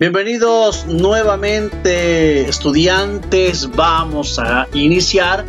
Bienvenidos nuevamente estudiantes, vamos a iniciar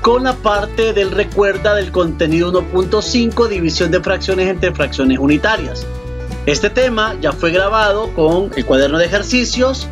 con la parte del recuerda del contenido 1.5 división de fracciones entre fracciones unitarias. Este tema ya fue grabado con el cuaderno de ejercicios,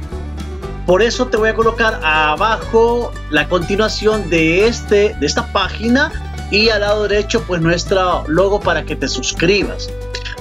por eso te voy a colocar abajo la continuación de, este, de esta página y al lado derecho pues nuestro logo para que te suscribas.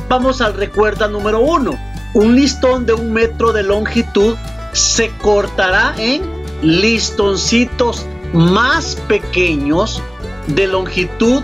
Vamos al recuerda número 1 un listón de un metro de longitud se cortará en listoncitos más pequeños de longitud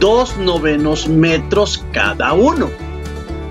2 novenos metros cada uno.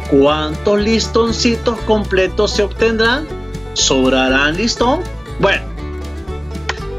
¿Cuántos listoncitos completos se obtendrán? ¿Sobrarán listón? Bueno,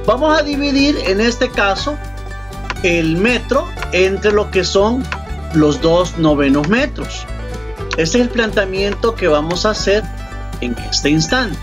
vamos a dividir en este caso el metro entre lo que son los dos novenos metros. Este es el planteamiento que vamos a hacer en este instante.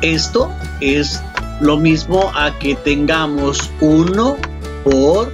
Esto es lo mismo a que tengamos 1 por,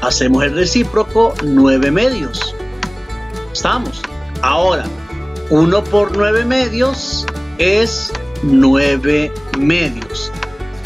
hacemos el recíproco, 9 medios. Estamos. Ahora, 1 por 9 medios es 9 medios.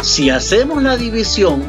Si hacemos la división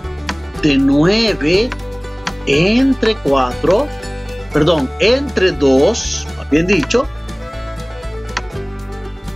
de 9 entre 4, perdón, entre 2, bien dicho.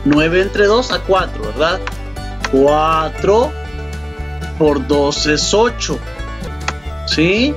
9 entre 2 a 4, ¿verdad? 4 por 2 es 8. ¿Sí?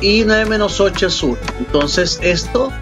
Y 9 menos 8 es 1. Entonces esto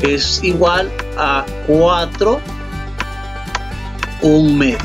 es igual a 4 un medio.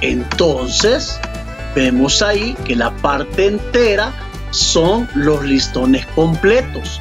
Entonces vemos ahí que la parte entera son los listones completos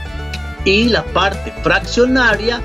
y la parte fraccionaria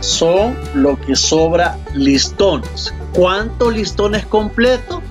son lo que sobra listones. ¿Cuántos listones completos?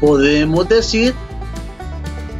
Podemos decir,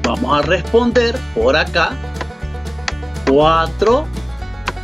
vamos a responder por acá, cuatro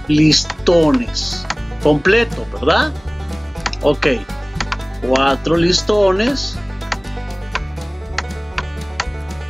listones completos, ¿verdad? Ok, cuatro listones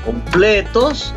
completos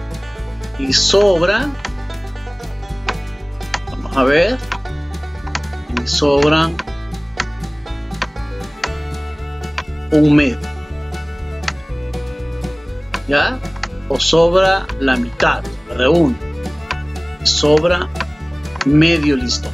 y sobran a ver. Y sobran un medio. Ya o sobra la mitad de uno sobra medio listón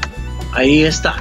ahí está.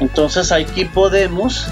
Entonces aquí podemos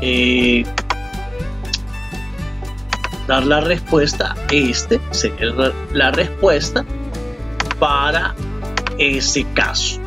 eh, dar la respuesta. Este sería la respuesta para ese caso.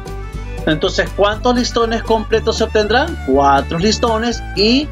Entonces, ¿cuántos listones completos se obtendrán? Cuatro listones y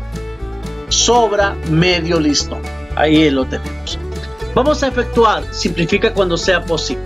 sobra medio listón. Ahí lo tenemos. Vamos a efectuar, simplifica cuando sea posible.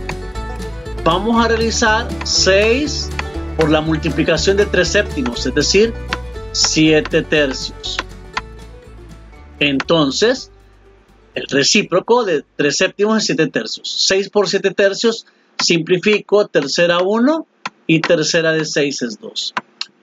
Vamos a realizar 6 por la multiplicación de 3 séptimos, es decir, 7 tercios. Entonces, el recíproco de 3 séptimos es 7 tercios. 6 por 7 tercios Simplifico, tercera 1 y tercera de 6 es 2.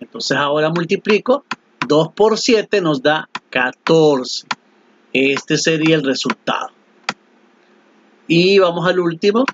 Entonces ahora multiplico, 2 por 7 nos da 14. Este sería el resultado. Y vamos al último.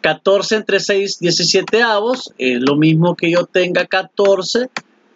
14 entre 6, 17 avos. Es lo mismo que yo tenga 14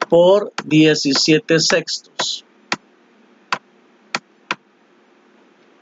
por 17 sextos.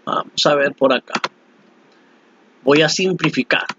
Vamos a ver por acá. Voy a simplificar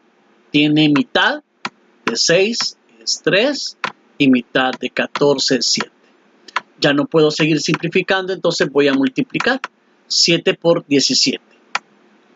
tiene mitad de 6 es 3 y mitad de 14 es 7. Ya no puedo seguir simplificando, entonces voy a multiplicar 7 por 17.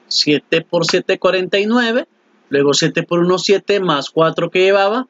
7 por 7, 49. Luego 7 por 1, 7, más 4 que llevaba,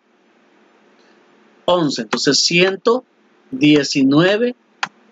11. Entonces 119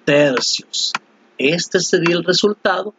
tercios. Este sería el resultado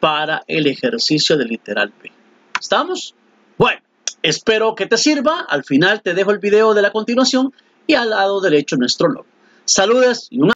para el ejercicio del literal P. ¿Estamos? Bueno. Espero que te sirva. Al final te dejo el video de la continuación y al lado derecho nuestro logo. Saludos y una